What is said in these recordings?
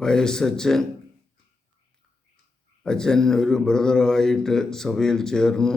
വയസ്സച്ഛൻ അച്ഛൻ ഒരു ബ്രദറായിട്ട് സഭയിൽ ചേർന്നു.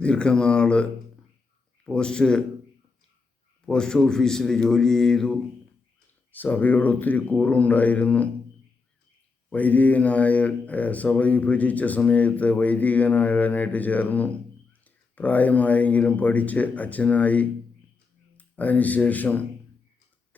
ദീർഘനാൾ പോസ്റ്റ് പോസ്റ്റ് ഓഫീസിൽ ജോലി ചെയ്തു. സഭയോട് ഒത്തിരി കൂറുണ്ടായിരുന്നു. വൈദികനായ സഭ വിഭജിച്ച സമയത്ത് വൈദികനാകാനായിട്ട് ചേർന്നു. പ്രായമായെങ്കിലും പഠിച്ച് അച്ഛനായി. അതിനുശേഷം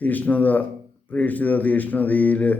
തീഷ്ണത പ്രേക്ഷിത തീഷ്ണതയിൽ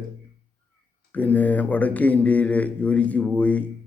പിന്നെ വടക്കേ ഇന്ത്യയിൽ ജോലിക്ക് പോയി.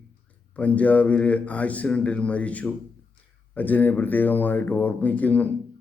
പഞ്ചാബിൽ ആക്സിഡന്റിൽ മരിച്ചു. അച്ഛനെ പ്രത്യേകമായിട്ട് ഓർമ്മിക്കുന്നു.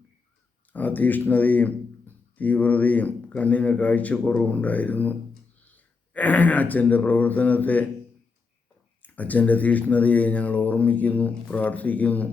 ആ തീഷ്ണതയും തീവ്രതയും കണ്ണിന് കാഴ്ചക്കുറവുണ്ടായിരുന്നു. അച്ഛന്റെ പ്രവർത്തനത്തെ അച്ഛന്റെ തീഷ്ണതയെ ഞങ്ങൾ ഓർമ്മിക്കുന്നു പ്രാർത്ഥിക്കുന്നു.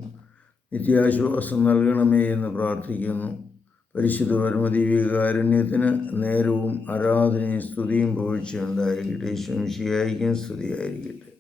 നിത്യാശ്വാസം നൽകണമേ എന്ന് പ്രാർത്ഥിക്കുന്നു. പരിശുദ്ധ പരമദീവികാരുണ്യത്തിന് നേരവും ആരാധനയും സ്തുതിയും ഭവിച്ചുണ്ടായിരിക്കട്ടെ ശംശിയായിരിക്കും സ്തുതിയായിരിക്കട്ടെ.